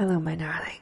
Hello, my darling,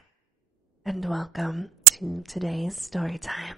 and welcome to today's story time.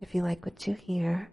If you like what you hear,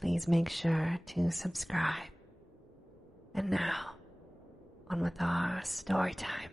please make sure to subscribe. And now, on with our story time.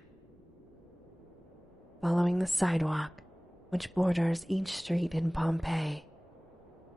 Following the sidewalk, which borders each street in Pompeii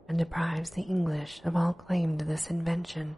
and deprives the English of all claim to this invention,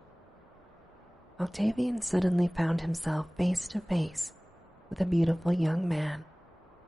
Octavian suddenly found himself face to face with a beautiful young man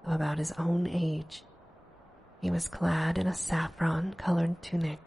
of about his own age. He was clad in a saffron colored tunic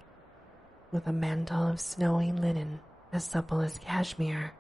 with a mantle of snowy linen as supple as cashmere.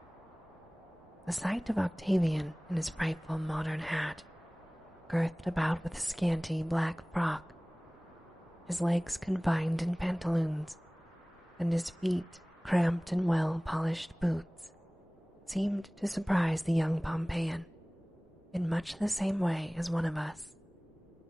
The sight of Octavian in his frightful modern hat, girthed about with a scanty black frock, his legs confined in pantaloons, and his feet cramped in well polished boots, seemed to surprise the young Pompeian in much the same way as one of us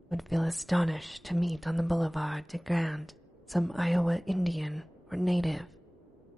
would feel astonished to meet on the Boulevard de Grande some Iowa Indian or native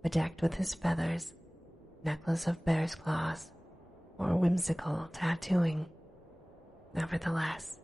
bedecked with his feathers, necklace of bear's claws, or whimsical tattooing. Nevertheless,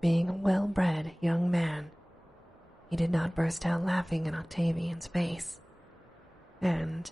being a well bred young man, he did not burst out laughing in Octavian's face, and,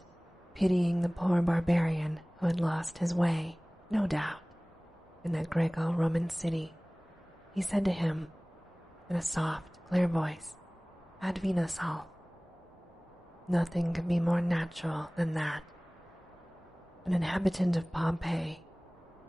pitying the poor barbarian who had lost his way, no doubt, in that Greco Roman city, he said to him in a soft, clear voice, Advena Sal. Nothing could be more natural than that. An inhabitant of Pompeii,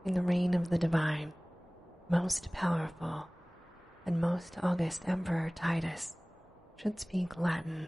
in the reign of the divine, most powerful, and most august Emperor Titus, should speak Latin.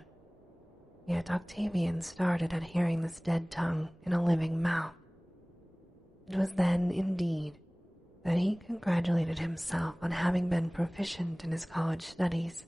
Yet Octavian started at hearing this dead tongue in a living mouth. It was then, indeed, that he congratulated himself on having been proficient in his college studies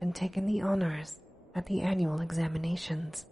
and taken the honors at the annual examinations.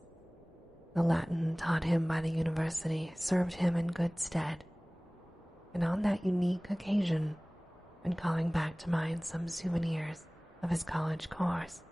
The Latin taught him by the university served him in good stead, and on that unique occasion, and calling back to mind some souvenirs of his college course,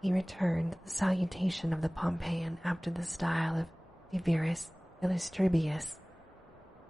he returned the salutation of the Pompeian after the style of Viris Illustribus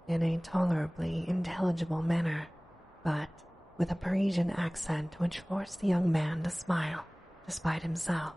in a tolerably intelligible manner, but with a Parisian accent which forced the young man to smile despite himself.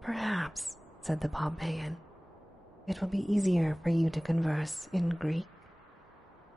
Perhaps, said the Pompeian, it will be easier for you to converse in Greek.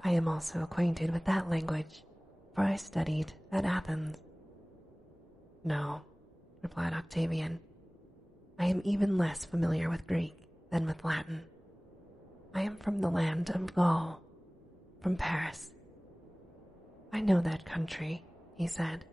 I am also acquainted with that language, for I studied at Athens. No, replied Octavian. I am even less familiar with Greek than with Latin. I am from the land of Gaul, from Paris. I know that country, he said.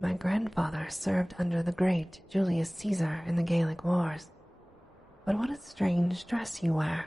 My grandfather served under the great Julius Caesar in the Gallic Wars. But what a strange dress you wear.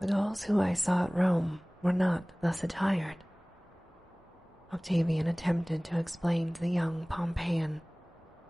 The Gauls who I saw at Rome were not thus attired. Octavian attempted to explain to the young Pompeian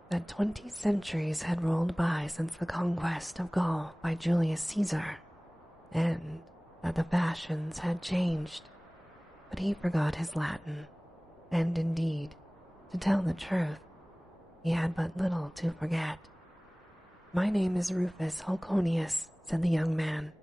that twenty centuries had rolled by since the conquest of Gaul by Julius Caesar and that the fashions had changed, but he forgot his Latin, and indeed, to tell the truth, he had but little to forget. My name is Rufus Holconius, said the young man,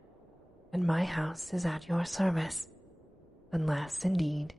and my house is at your service, unless, indeed,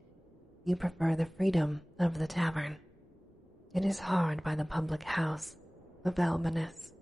you prefer the freedom of the tavern. It is hard by the public house of Albinus,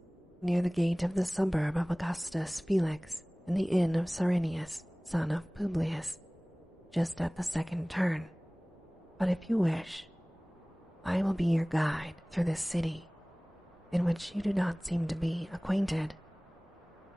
near the gate of the suburb of Augustus Felix, in the inn of Cyrenius, son of Publius, just at the second turn. But if you wish, I will be your guide through this city, in which you do not seem to be acquainted.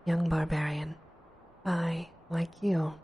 Young barbarian, I, like you,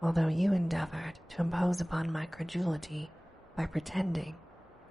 although you endeavored to impose upon my credulity by pretending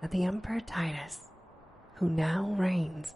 that the Emperor Titus, who now reigns,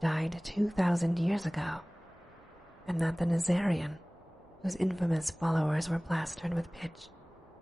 died two thousand years ago and that the Nazarene, whose infamous followers were plastered with pitch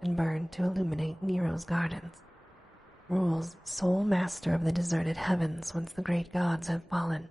and burned to illuminate Nero's gardens, rules sole master of the deserted heavens once the great gods have fallen.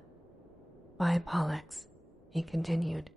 By Pollux, he continued.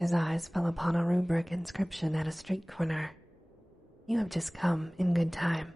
His eyes fell upon a rubric inscription at a street corner. You have just come in good time.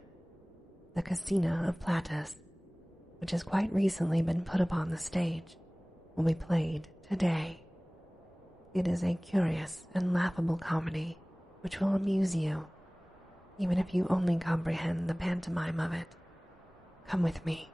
The Casina of Plautus, which has quite recently been put upon the stage, will be played today. It is a curious and laughable comedy which will amuse you, even if you only comprehend the pantomime of it. Come with me.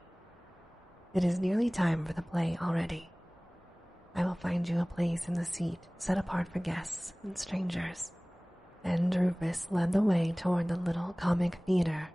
It is nearly time for the play already. I will find you a place in the seat set apart for guests and strangers. And Rufus led the way toward the little comic theater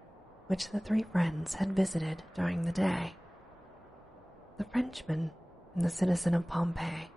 which the three friends had visited during the day. The Frenchman and the citizen of Pompeii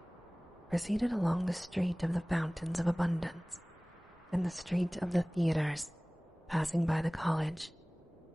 proceeded along the street of the fountains of abundance and the street of the theaters, passing by the college,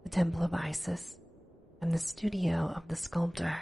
the temple of Isis, and the studio of the sculptor.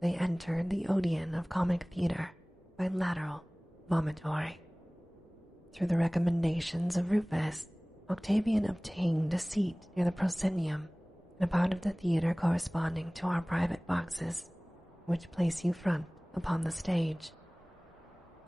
They entered the Odeon of comic theater by lateral vomitory. Through the recommendations of Rufus, Octavian obtained a seat near the proscenium in a part of the theater corresponding to our private boxes, which place you front upon the stage.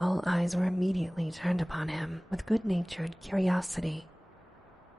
All eyes were immediately turned upon him with good natured curiosity,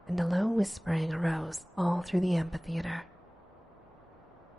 and a low whispering arose all through the amphitheater.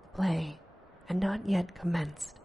The play had not yet commenced,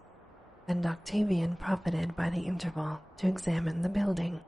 and Octavian profited by the interval to examine the building.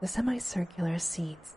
The semicircular seats,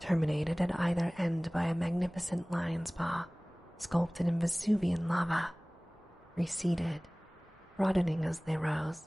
terminated at either end by a magnificent lion's paw sculpted in Vesuvian lava, receded, broadening as they rose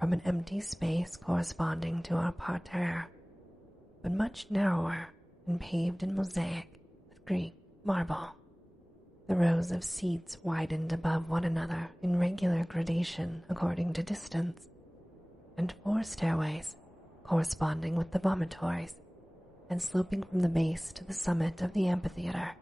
from an empty space corresponding to our parterre, but much narrower and paved in mosaic with Greek marble. The rows of seats widened above one another in regular gradation according to distance, and four stairways, corresponding with the vomitories, and sloping from the base to the summit of the amphitheater,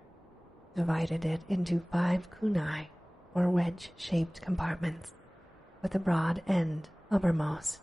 divided it into five cunei, or wedge shaped compartments, with a broad end uppermost.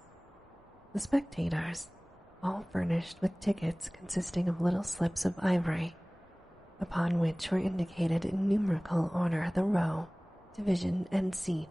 The spectators, all furnished with tickets consisting of little slips of ivory, upon which were indicated in numerical order the row, division, and seat,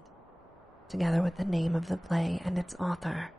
together with the name of the play and its author,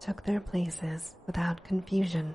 took their places without confusion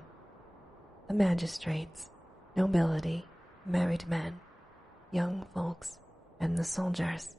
the magistrates, nobility, married men, young folks, and the soldiers,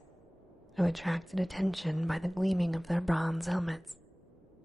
who attracted attention by the gleaming of their bronze helmets,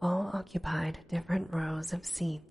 all occupied different rows of seats.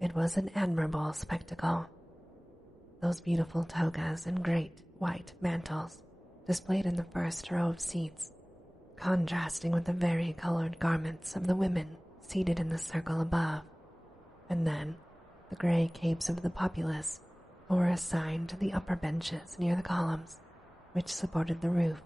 It was an admirable spectacle. Those beautiful togas and great white mantles displayed in the first row of seats, contrasting with the vari-colored garments of the women seated in the circle above, and then the gray capes of the populace who were assigned to the upper benches near the columns which supported the roof,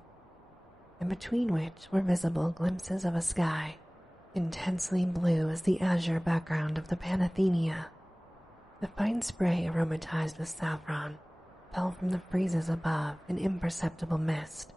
and between which were visible glimpses of a sky intensely blue as the azure background of the Panathenaea. The fine spray aromatized with saffron fell from the friezes above in imperceptible mist,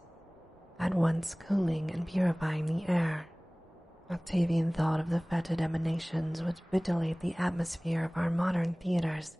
at once cooling and purifying the air. Octavian thought of the fetid emanations which ventilate the atmosphere of our modern theaters.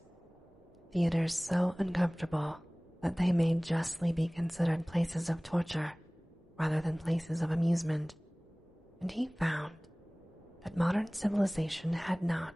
Theaters so uncomfortable that they may justly be considered places of torture rather than places of amusement. And he found that modern civilization had not,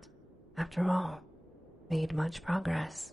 after all, made much progress.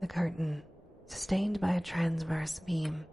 The curtain, sustained by a transverse beam,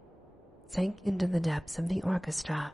sank into the depths of the orchestra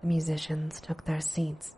the musicians took their seats,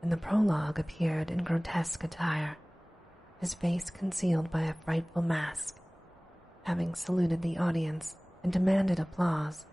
and the prologue appeared in grotesque attire, his face concealed by a frightful mask. Having saluted the audience and demanded applause,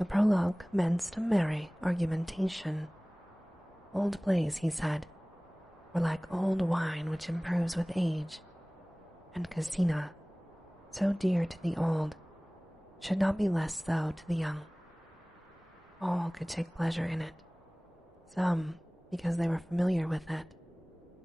the prologue commenced a merry argumentation. Old plays, he said, were like old wine which improves with age, and Casina, so dear to the old, should not be less so to the young. All could take pleasure in it. Some because they were familiar with it,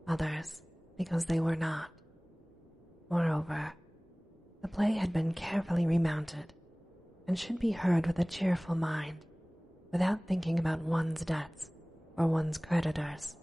others because they were not. Moreover, the play had been carefully remounted and should be heard with a cheerful mind without thinking about one's debts or one's creditors.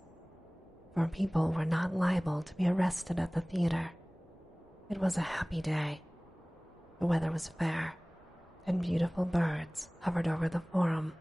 For people were not liable to be arrested at the theater. It was a happy day. The weather was fair, and beautiful birds hovered over the forum.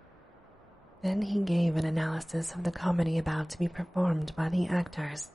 Then he gave an analysis of the comedy about to be performed by the actors,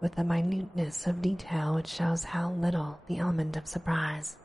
with a minuteness of detail which shows how little the element of surprise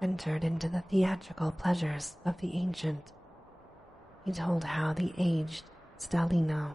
entered into the theatrical pleasures of the ancient. He told how the aged Stalino,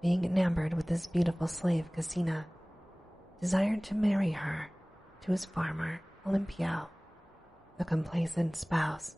being enamored with his beautiful slave Casina, desired to marry her to his farmer Olympio, the complacent spouse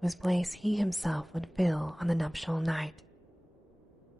whose place he himself would fill on the nuptial night,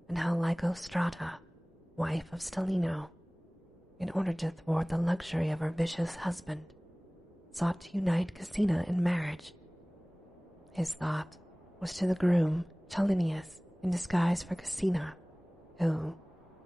and how Lycostrata, wife of Stalino, in order to thwart the luxury of her vicious husband, sought to unite Casina in marriage. His thought was to the groom Chalinius in disguise for Casina, who,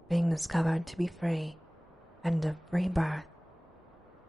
being discovered to be free and of free birth,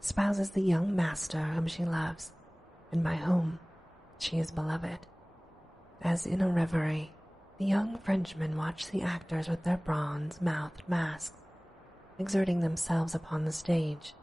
spouses the young master whom she loves and by whom she is beloved. As in a reverie, the young Frenchmen watched the actors with their bronze mouthed masks, exerting themselves upon the stage.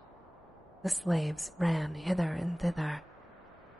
The slaves ran hither and thither,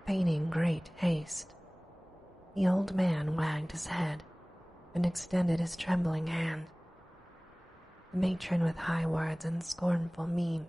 feigning great haste. The old man wagged his head and extended his trembling hand. The matron, with high words and scornful mien,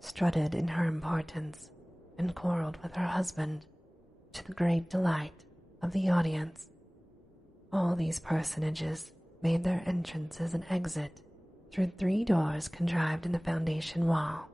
strutted in her importance and quarreled with her husband to the great delight of the audience. All these personages made their entrances and exit through three doors contrived in the foundation wall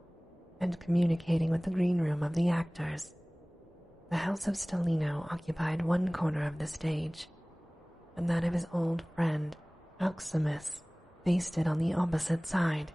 and communicating with the green room of the actors. The house of Stalino occupied one corner of the stage, and that of his old friend Alcimus faced it on the opposite side.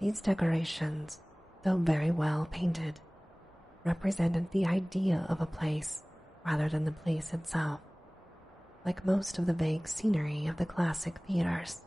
These decorations, though very well painted, represented the idea of a place rather than the place itself, like most of the vague scenery of the classic theaters.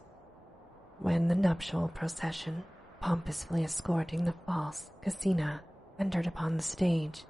When the nuptial procession, pompously escorting the false Casina, entered upon the stage,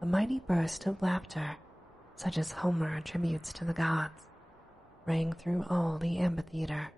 a mighty burst of laughter, such as Homer attributes to the gods, rang through all the amphitheater,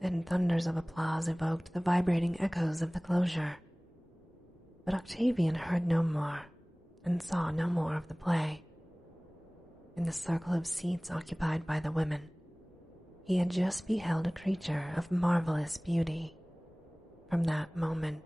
and thunders of applause evoked the vibrating echoes of the closure. But Octavian heard no more and saw no more of the play. In the circle of seats occupied by the women, he had just beheld a creature of marvelous beauty. From that moment,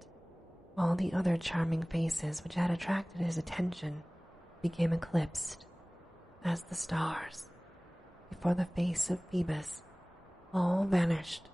all the other charming faces which had attracted his attention became eclipsed as the stars. Before the face of Phoebus, all vanished,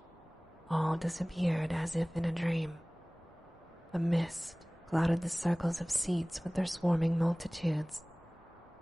all disappeared as if in a dream. A mist clouded the circles of seats with their swarming multitudes,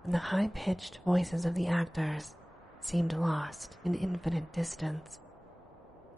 and the high pitched voices of the actors seemed lost in infinite distance.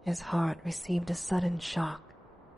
His heart received a sudden shock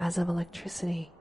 as of electricity,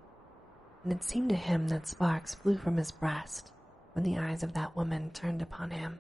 and it seemed to him that sparks flew from his breast when the eyes of that woman turned upon him.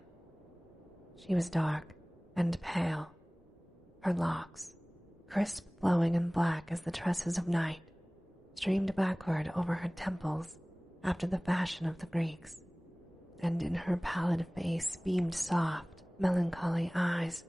She was dark and pale, her locks, crisp flowing and black as the tresses of night, streamed backward over her temples after the fashion of the Greeks, and in her pallid face beamed soft, melancholy eyes,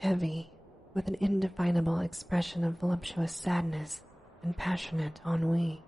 heavy with an indefinable expression of voluptuous sadness and passionate ennui.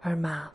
Her mouth,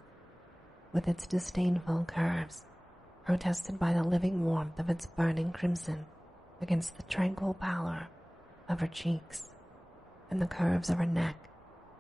with its disdainful curves, protested by the living warmth of its burning crimson against the tranquil pallor of her cheeks, and the curves of her neck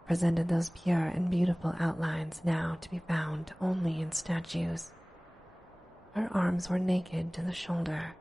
presented those pure and beautiful outlines now to be found only in statues. Her arms were naked to the shoulder,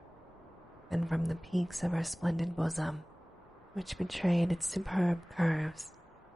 and from the peaks of her splendid bosom, which betrayed its superb curves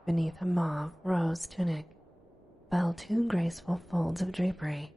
beneath a mauve rose tunic, fell two graceful folds of drapery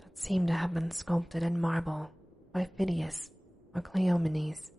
that seemed to have been sculpted in marble by Phidias or Cleomenes.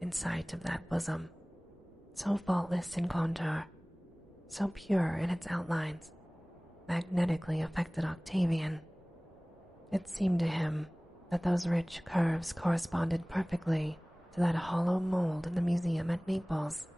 In sight of that bosom, so faultless in contour, so pure in its outlines, magnetically affected Octavian. It seemed to him that those rich curves corresponded perfectly to that hollow mold in the museum at Naples,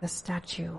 the statue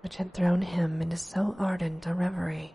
which had thrown him into so ardent a reverie.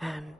And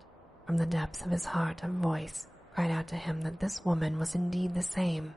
from the depths of his heart, a voice cried out to him that this woman was indeed the same,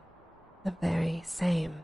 the very same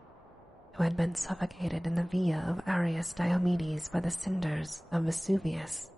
who had been suffocated in the via of Arrius Diomedes by the cinders of Vesuvius.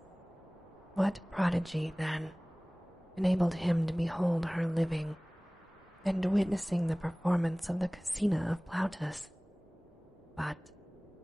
What prodigy, then, enabled him to behold her living and witnessing the performance of the Casina of Plautus? But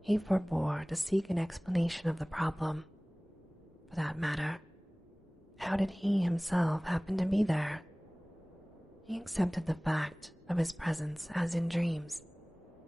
he forbore to seek an explanation of the problem. For that matter, how did he himself happen to be there? He accepted the fact of his presence as in dreams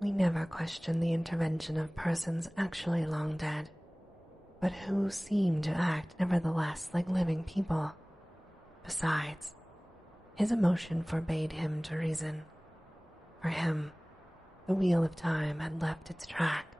we never question the intervention of persons actually long dead but who seem to act nevertheless like living people. Besides, his emotion forbade him to reason. For him, the wheel of time had left its track,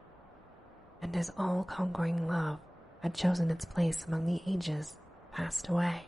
and his all conquering love had chosen its place among the ages passed away.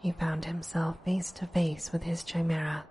He found himself face to face with his chimera,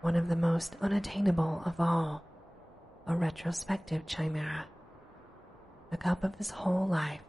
one of the most unattainable of all, a retrospective chimera. The cup of his whole life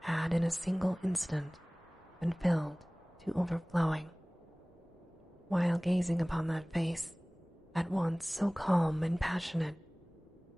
had in a single instant been filled to overflowing. While gazing upon that face, at once so calm and passionate,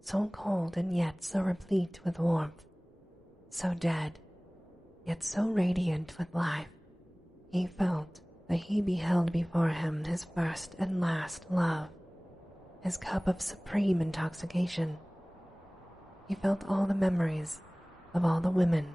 so cold and yet so replete with warmth, so dead, yet so radiant with life, he felt that he beheld before him his first and last love, his cup of supreme intoxication. He felt all the memories of all the women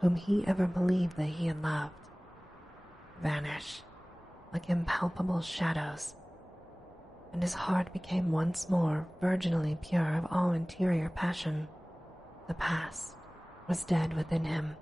whom he ever believed that he had loved vanish like impalpable shadows, and his heart became once more virginally pure of all interior passion. The past was dead within him.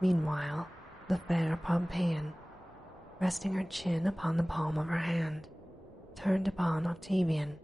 Meanwhile, the fair Pompeian, resting her chin upon the palm of her hand, turned upon Octavian.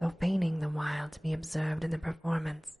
Though feigning the while to be observed in the performance,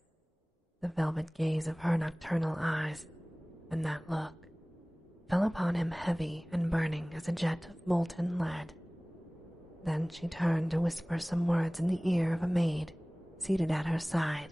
the velvet gaze of her nocturnal eyes and that look fell upon him heavy and burning as a jet of molten lead. Then she turned to whisper some words in the ear of a maid seated at her side.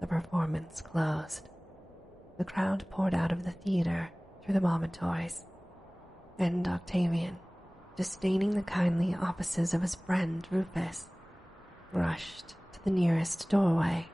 The performance closed. The crowd poured out of the theater through the vomitories, and Octavian, disdaining the kindly offices of his friend Rufus, rushed to the nearest doorway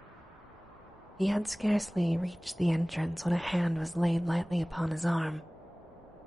he had scarcely reached the entrance when a hand was laid lightly upon his arm,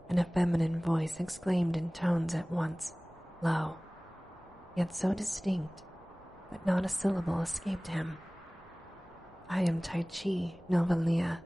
and a feminine voice exclaimed in tones at once low, yet so distinct that not a syllable escaped him. I am Tyche Novalia,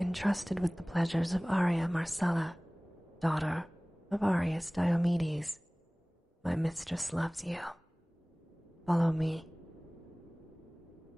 entrusted with the pleasures of Arria Marcella, daughter of Arrius Diomedes. My mistress loves you. Follow me.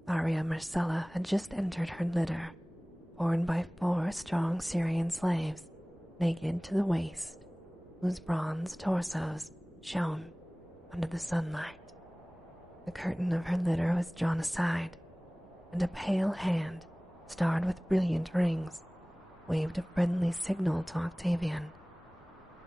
Arria Marcella had just entered her litter, borne by four strong Syrian slaves, naked to the waist, whose bronze torsos shone under the sunlight. The curtain of her litter was drawn aside, and a pale hand, starred with brilliant rings, waved a friendly signal to Octavian,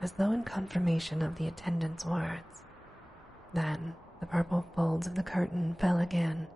as though in confirmation of the attendant's words. Then the purple folds of the curtain fell again,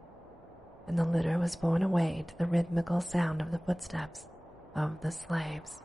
and the litter was borne away to the rhythmical sound of the footsteps of the slaves.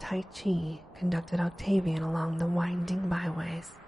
Tyche conducted Octavian along the winding byways,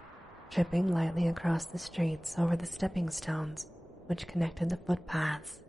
tripping lightly across the streets over the stepping stones which connected the footpaths,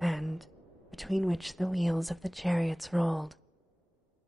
and between which the wheels of the chariots rolled,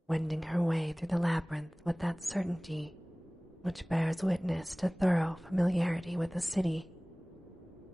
wending her way through the labyrinth with that certainty which bears witness to thorough familiarity with the city.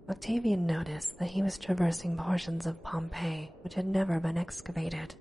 Octavian noticed that he was traversing portions of Pompeii which had never been excavated,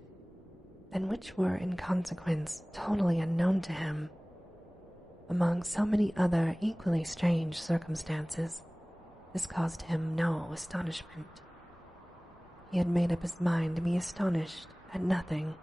and which were in consequence totally unknown to him. Among so many other equally strange circumstances, this caused him no astonishment. He had made up his mind to be astonished at nothing.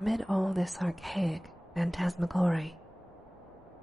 Amid all this archaic phantasmagory,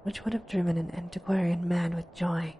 which would have driven an antiquarian mad with joy,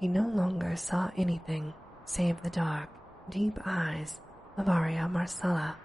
he no longer saw anything save the dark, deep eyes of Arria Marcella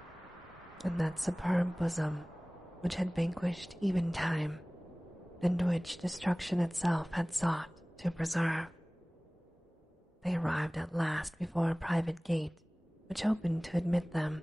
and that superb bosom which had vanquished even time and which destruction itself had sought to preserve. They arrived at last before a private gate which opened to admit them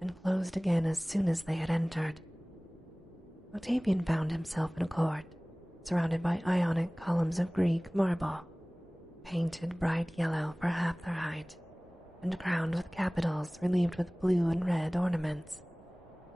and closed again as soon as they had entered. Octavian found himself in a court surrounded by ionic columns of Greek marble painted bright yellow for half their height, and crowned with capitals relieved with blue and red ornaments.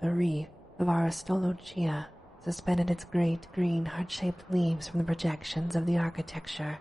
A wreath of Aristolochia suspended its great green heart shaped leaves from the projections of the architecture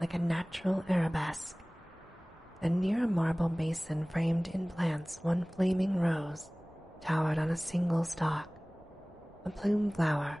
like a natural arabesque. And near a marble basin framed in plants, one flaming rose towered on a single stalk, a plume flower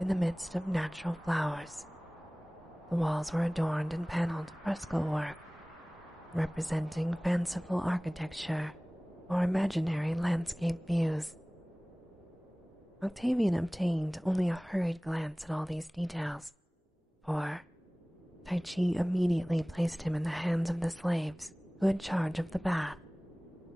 in the midst of natural flowers. The walls were adorned and paneled fresco work, representing fanciful architecture or imaginary landscape views. Octavian obtained only a hurried glance at all these details, for Tyche immediately placed him in the hands of the slaves who had charge of the bath,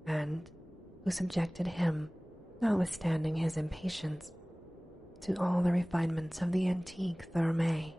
and who subjected him, notwithstanding his impatience, to all the refinements of the antique thermae.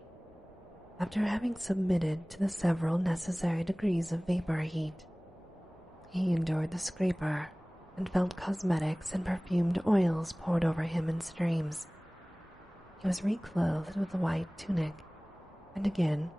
After having submitted to the several necessary degrees of vapor heat, he endured the scraper and felt cosmetics and perfumed oils poured over him in streams. He was reclothed with a white tunic, and again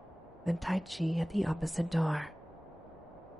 met Tyche at the opposite door.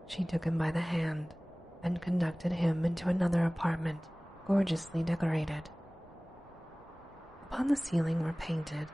She took him by the hand and conducted him into another apartment gorgeously decorated. Upon the ceiling were painted,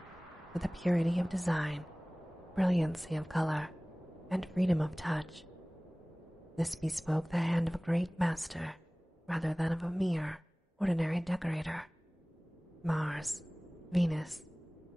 with a purity of design, brilliancy of color, and freedom of touch. This bespoke the hand of a great master rather than of a mere ordinary decorator. Mars, Venus,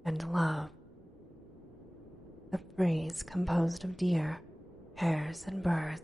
and Love. The frieze composed of deer, hares, and birds,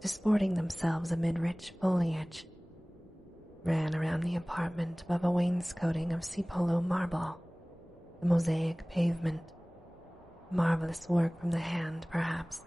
disporting themselves amid rich foliage, ran around the apartment above a wainscoting of Cipolo marble, the mosaic pavement, marvelous work from the hand, perhaps,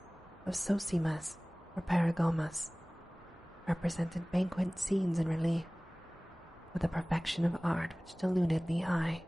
of Sosimus or Paragomus, represented banquet scenes in relief, with a perfection of art which deluded the eye.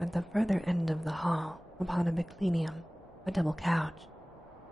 At the further end of the hall, upon a biclinium, a double couch,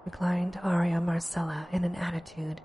reclined Arria Marcella in an attitude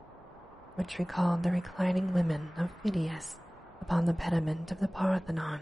which recalled the reclining women of Phidias upon the pediment of the Parthenon.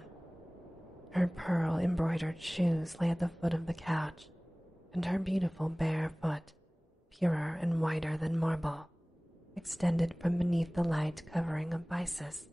Her pearl embroidered shoes lay at the foot of the couch, and her beautiful bare foot, purer and whiter than marble, extended from beneath the light covering of byssus,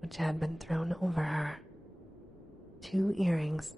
which had been thrown over her. Two earrings,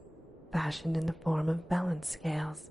fashioned in the form of balance scales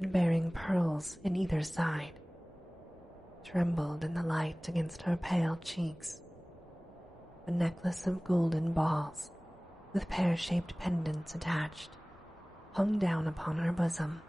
and bearing pearls in either side, trembled in the light against her pale cheeks. A necklace of golden balls, with pear shaped pendants attached, hung down upon her bosom,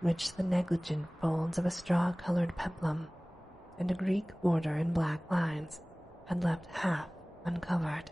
which the negligent folds of a straw colored peplum and a Greek border in black lines had left half uncovered.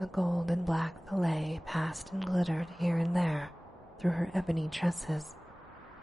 The gold and black fillet passed and glittered here and there through her ebony tresses,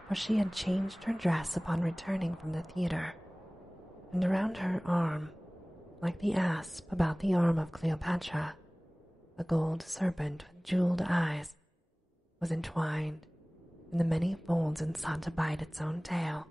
for she had changed her dress upon returning from the theater, and around her arm, like the asp about the arm of Cleopatra, a gold serpent with jeweled eyes was entwined in the many folds and sought to bite its own tail.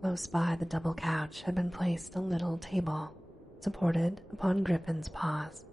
Close by the double couch had been placed a little table, supported upon griffin's paws,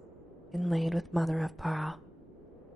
inlaid with mother of pearl,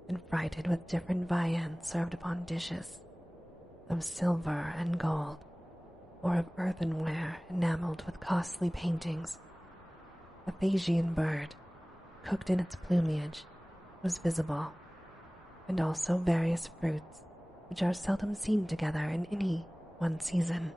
and freighted with different viands served upon dishes of silver and gold, or of earthenware enameled with costly paintings. A Phasian bird, cooked in its plumage, was visible, and also various fruits which are seldom seen together in any one season.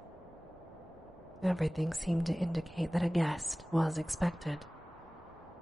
Everything seemed to indicate that a guest was expected.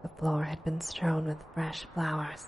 The floor had been strewn with fresh flowers,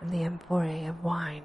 and the amphorae of wine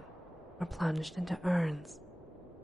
were plunged into urns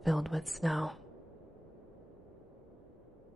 filled with snow.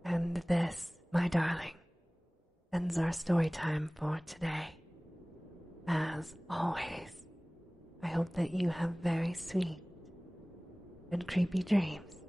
And this, my darling, ends our story time for today. As always, I hope that you have very sweet and creepy dreams.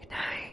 Good night.